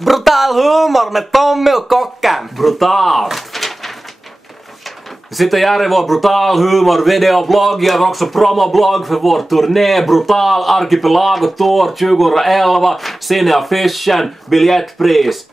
Brutal humor med Tommy och Kocken. Brutalt! Vi sitter här i vår brutal humor videoblogg. Jag har också promoblogg för vår turné Brutal Archipelago Tour 2011. Ser ni affischen? Biljettpris.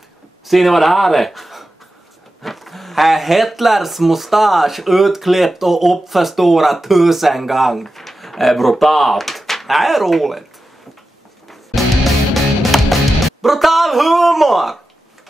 Ser ni vad det här är? Här Hitlers mustasch utklippt och uppförstorad tusen gånger. Det är brutalt. Det är roligt. Brutal humor!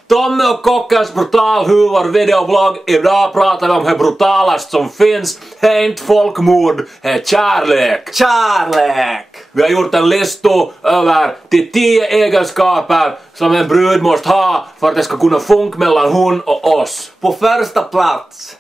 Tommy och Kockens brutal humor videoblogg. Idag pratar vi om det brutalast som finns. Det är inte folkmord, det är kärlek. Kärlek! Vi har gjort en lista över de tio egenskaper som en brud måste ha för att det ska kunna funka mellan hon och oss. På första plats.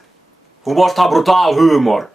Hon måste ha brutal humor.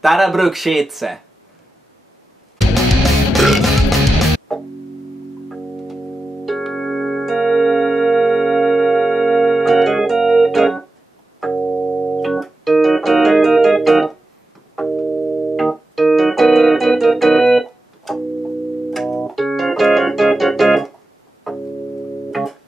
Där är bruk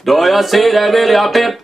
Då jag ser dig vill jag pipp.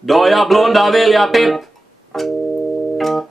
Då jag blundar vill jag pipp.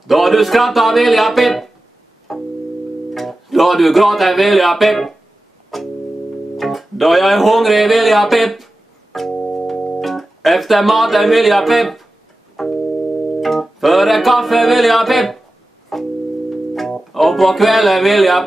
Då du skrattar vill jag pipp. Då du gråter vill jag pipp. Då jag är hungrig vill jag pipp. Efter maten vill jag pipp. Före kaffe vill jag pipp. Och på kvällen vill jag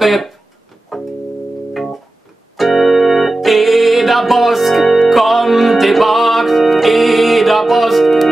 Eder Bosk kommt die Box, Eder Bosk.